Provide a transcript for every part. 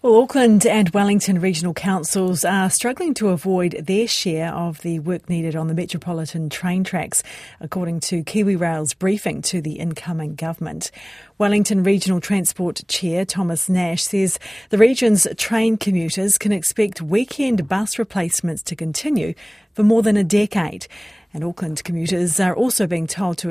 Well, Auckland and Wellington regional councils are struggling to avoid their share of the work needed on the metropolitan train tracks, according to KiwiRail's briefing to the incoming government. Wellington Regional Transport Chair Thomas Nash says the region's train commuters can expect weekend bus replacements to continue for more than a decade. And Auckland commuters are also being told to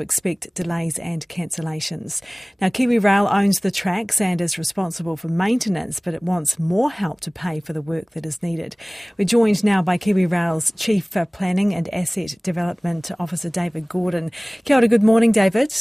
expect delays and cancellations. Now, KiwiRail owns the tracks and is responsible for maintenance, but it wants more help to pay for the work that is needed. We're joined now by KiwiRail's Chief for Planning and Asset Development Officer, David Gordon. Kia ora, good morning, David.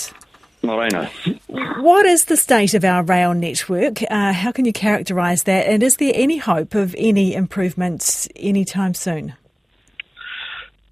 Morena. What is the state of our rail network? Uh, how can you characterise that? And is there any hope of any improvements anytime soon?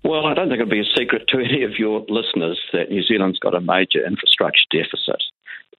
Well, I don't think it'll be a secret to any of your listeners that New Zealand's got a major infrastructure deficit,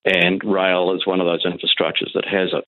and rail is one of those infrastructures that has it.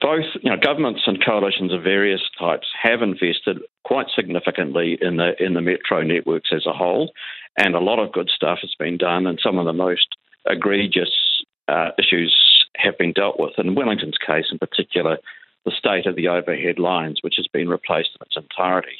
Both, you know, governments and coalitions of various types have invested quite significantly in the in the metro networks as a whole, and a lot of good stuff has been done, and some of the most egregious uh, issues have been dealt with. In Wellington's case, in particular, the state of the overhead lines, which has been replaced in its entirety.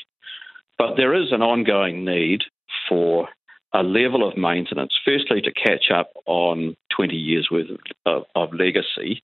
But there is an ongoing need for a level of maintenance, firstly, to catch up on 20 years worth of, of, legacy,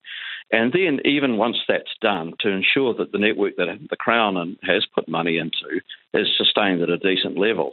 and then, even once that's done, to ensure that the network that the Crown has put money into is sustained at a decent level.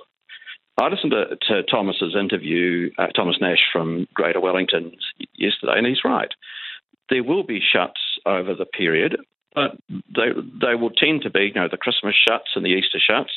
I listened to, to Thomas's interview, uh, Thomas Nash from Greater Wellington yesterday, and he's right. There will be shuts over the period, but they, they will tend to be, you know, the Christmas shuts and the Easter shuts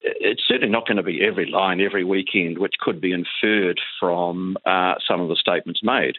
it's certainly not going to be every line every weekend, which could be inferred from uh, some of the statements made.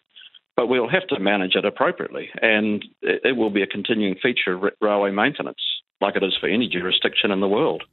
But we'll have to manage it appropriately, and it, will be a continuing feature of railway maintenance, like it is for any jurisdiction in the world.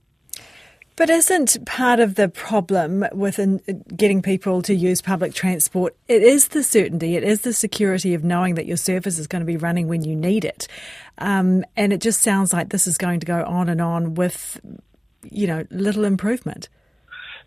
But isn't part of the problem with getting people to use public transport? It is the certainty, it is the security of knowing that your service is going to be running when you need it. Um, and it just sounds like this is going to go on and on with you know, little improvement?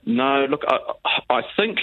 No, look, I, I think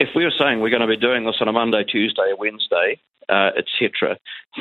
if we were saying we're going to be doing this on a Monday, Tuesday, Wednesday, uh, etc.,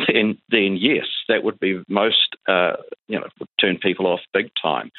then then yes, that would be most uh, you know would turn people off big time.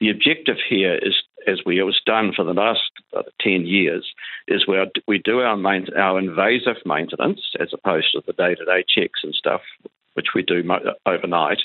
The objective here is, as we was done for the last uh, ten years, is where we do our main, our invasive maintenance as opposed to the day to day checks and stuff, which we do mo- overnight.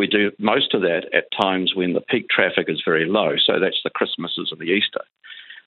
We do most of that at times when the peak traffic is very low, so that's the Christmases and the Easter.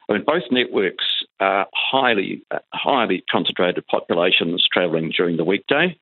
I mean, both networks are highly, highly concentrated populations travelling during the weekday,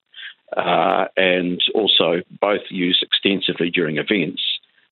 uh, and also both used extensively during events,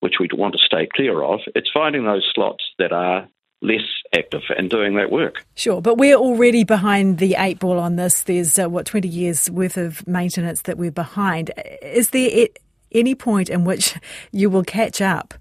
which we want to stay clear of. It's finding those slots that are less active and doing that work. Sure, but we're already behind the eight ball on this. There's, uh, what, 20 years worth of maintenance that we're behind. Is there any point in which you will catch up?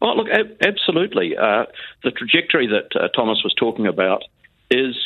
Oh, look, absolutely. Uh, the trajectory that uh, Thomas was talking about is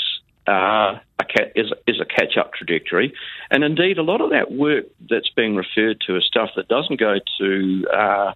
uh, a is, is a catch up trajectory, and indeed, a lot of that work that's being referred to is stuff that doesn't go to uh,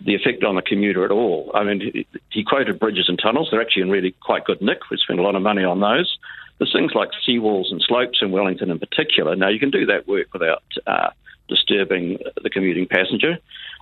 the effect on the commuter at all. I mean, he, he, quoted bridges and tunnels. They're actually in really quite good nick. We spend a lot of money on those. There's things like seawalls and slopes in Wellington in particular. Now, you can do that work without uh, disturbing the commuting passenger.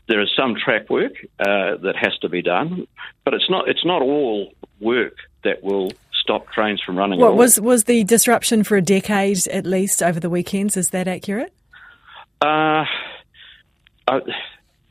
There is some track work uh, that has to be done, but it's not it's not all work that will stop trains from running. What was was the disruption for a decade at least over the weekends? Is that accurate? Uh, uh,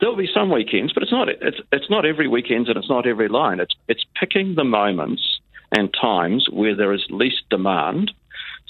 there'll be some weekends, but it's not it's it's not every weekend and it's not every line. It's it's picking the moments and times where there is least demand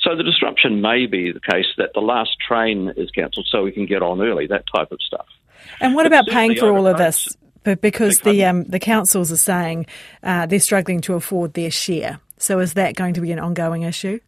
so the disruption may be the case that the last train is cancelled so we can get on early, that type of stuff. And what but about paying for all of this? But because the um, the councils are saying uh, they're struggling to afford their share, so is that going to be an ongoing issue?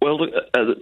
Well, the, uh,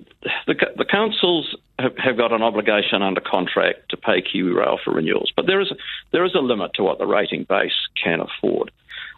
the, the, councils have, have, got an obligation under contract to pay KiwiRail for renewals, but there is a, there is a limit to what the rating base can afford.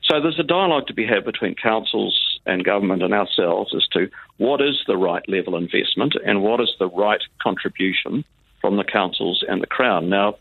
So there's a dialogue to be had between councils and government and ourselves as to what is the right level investment and what is the right contribution from the councils and the Crown. Now,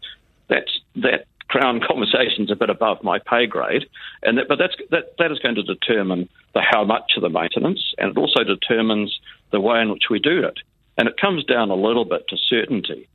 that's that Crown conversation's a bit above my pay grade, and that, but that's that, that is going to determine the how much of the maintenance, and it also determines the way in which we do it. And it comes down a little bit to certainty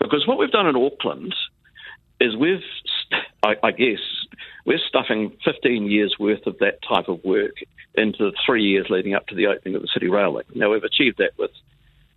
Because what we've done in Auckland is we've, I, I guess, we're stuffing 15 years worth of that type of work into the three years leading up to the opening of the City Rail Link. Now, we've achieved that with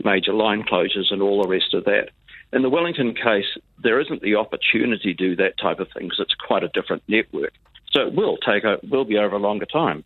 major line closures and all the rest of that. In the Wellington case, there isn't the opportunity to do that type of thing because it's quite a different network. So it will take a, will be over a longer time.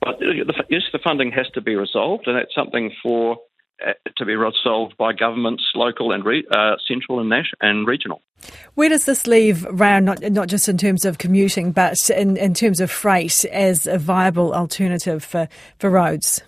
But yes, the funding has to be resolved, and that's something for uh, to be resolved by governments, local and re, uh, central and national and regional. Where does this leave rail, not not just in terms of commuting, but in, in terms of freight as a viable alternative for, for roads?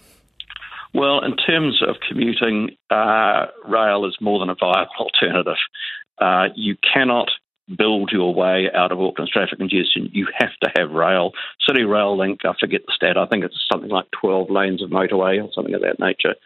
Well, in terms of commuting, uh, rail is more than a viable alternative. Uh, you cannot build your way out of Auckland's traffic congestion. You have to have rail. City Rail Link, I forget the stat, I think it's something like 12 lanes of motorway or something of that nature.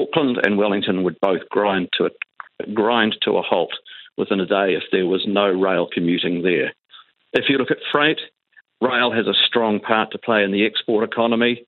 Auckland and Wellington would both grind to a, grind to a halt within a day if there was no rail commuting there. If you look at freight, rail has a strong part to play in the export economy.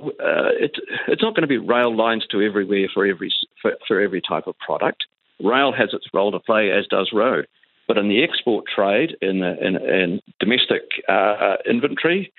Uh, it, it's not going to be rail lines to everywhere for every for, for every type of product. Rail has its role to play, as does road. But in the export trade, in the in, in domestic uh, inventory,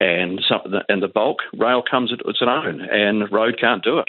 and some, and the bulk, rail comes at its own, and road can't do it.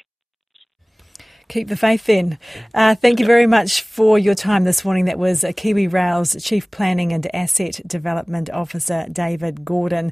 Keep the faith then. Uh, thank you very much for your time this morning. That was KiwiRail's Chief Planning and Asset Development Officer, David Gordon.